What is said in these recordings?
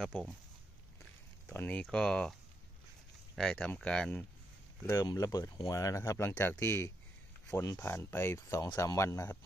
ครับผม ตอนนี้ก็ได้ทำการเริ่มระเบิดหัวแล้วนะครับ หลังจากที่ฝนผ่านไปสองสามวันนะครับ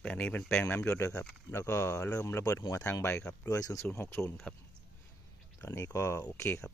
แปลงนี้เป็นแปลงน้ำหยดด้วยครับ แล้วก็เริ่มระเบิดหัวทางใบครับด้วย0060ครับ ตอนนี้ก็โอเคครับ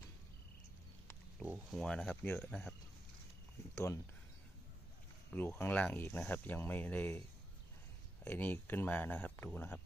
ดูหัวนะครับ เยอะนะครับ ต้นดูข้างล่างอีกนะครับ ยังไม่ได้ไอ้นี่ขึ้นมานะครับ ดูนะครับ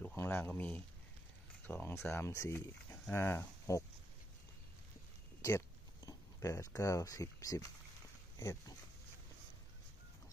ดูข้างล่างก็มี สองสามสี่ห้าหกเจ็ดแปดเก้าสิบสิบเอ็ด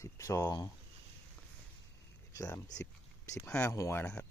สิบสองสิบสามสิบสิบห้าหัวนะครับ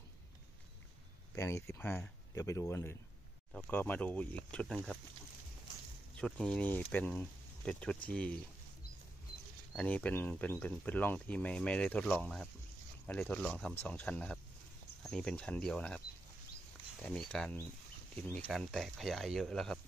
แปลงนี้สิบห้าเดี๋ยวไปดูอันอื่น แล้วก็มาดูอีกชุดหนึ่งครับ ชุดนี้นี่เป็นเป็นชุดที่ อันนี้เป็นเป็นเป็นเป็นร่องที่ไม่ไม่ได้ทดลองนะครับ ไม่ได้ทดลองทำสองชั้นนะครับ อันนี้เป็นชั้นเดียวนะครับ แต่มีการดินมีการแตกขยายเยอะแล้วครับ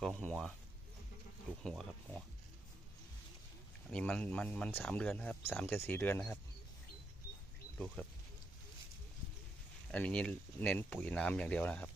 ก็หัวดูหัวครับหัวอันนี้มันมันมันสามเดือนนะครับสามจะสี่เดือนนะครับ ดูครับ อันนี้เน้นปุ๋ยน้ำอย่างเดียวนะครับ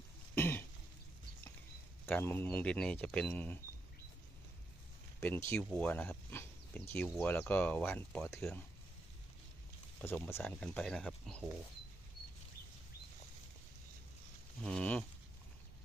การบำรุงดินนี่จะเป็น เป็นขี้วัวนะครับ เป็นขี้วัวแล้วก็หว่านปอเทือง ผสมผสานกันไปนะครับโอ้โห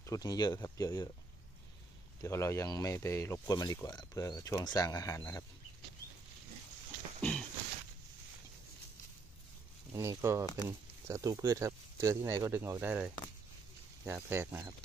ชุดนี้เยอะครับเยอะเยอะเดี๋ยวเรายังไม่ไปรบกวนมันดีกว่า เพื่อช่วงสร้างอาหารนะครับนนี้ก็เป็นศัตรูพืชครับ เจอที่ไหนก็ดึงออกได้เลยยาแพรกนะครับ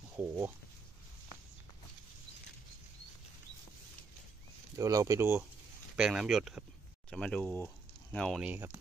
โอ้โห ดี๋ยวเราไปดูแปลงน้ำหยดครับ จะมาดูเงานี้ครับ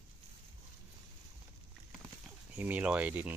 ที่มีรอยดิน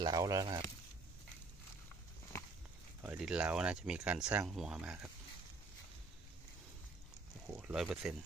เหลาแล้วนะครับรอยดินเหลาน่าจะมีการสร้างหัวมาครับโอ้โหร้อยเปอร์เซ็นต์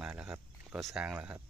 มาแล้วครับ ก็สร้างแล้วครับ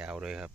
ยาวเลยครับ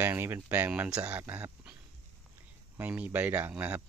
ลงนี้เป็นแปลงมันสะอาดนะครับ ไม่มีใบด่างนะครับ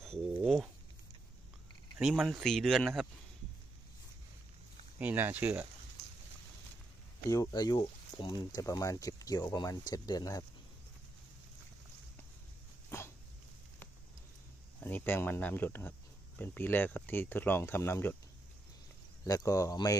โหอันนี้มันสี่เดือนนะครับ ไม่น่าเชื่อ อายุอายุผมจะประมาณเก็บเกี่ยวประมาณเจ็ดเดือนนะครับ อันนี้แปลงมันน้ำหยดนะครับ เป็นปีแรกครับที่ทดลองทำน้ำหยด แล้วก็ไม่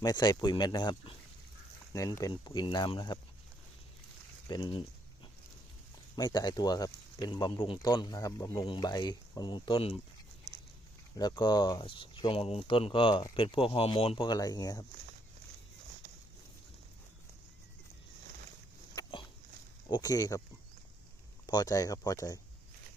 ไม่ใส่ปุ๋ยเม็ดนะครับ เน้นเป็นปุ๋ยน้ำนะครับ เป็นไม่ตายตัวครับ เป็นบำรุงต้นนะครับบำรุงใบบำรุงต้น แล้วก็ช่วงบำรุงต้นก็เป็นพวกฮอร์โมนพวกอะไรอย่างเงี้ยครับ โอเคครับ พอใจครับพอใจ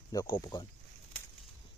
เดี๋ยวกบก่อน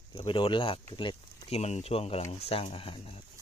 เดี๋ยวไปโดนลากเล็กๆที่มันช่วงกำลังสร้างอาหารนะครับ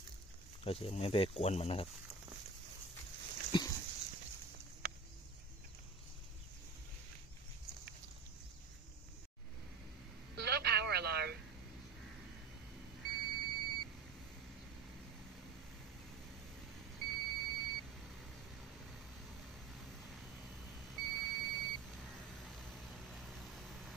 เราจะไม่ไปกวนมันนะครับ Low power alarm.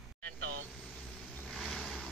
งา นตก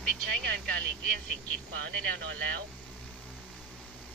ปิดใช้งานการหลีกเลี่ยงสิ่งกีดขวางในแนวนอนแล้ว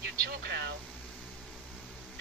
หยุดชั่วคราว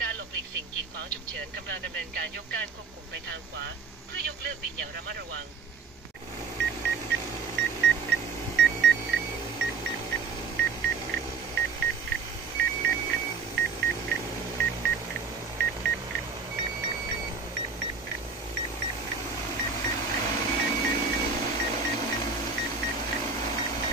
การหลบหลีกสิ่งกีดขวางฉุกเฉินกำลังดำเนินการยกก้านควบคุมไปทางขวา เพื่อยกเลิกบินอย่างระมัดระวัง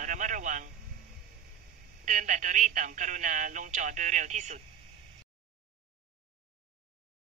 งระมัดระวัง เตือนแบตเตอรี่ต่ำกรุณาลงจอดโดยเร็วที่สุด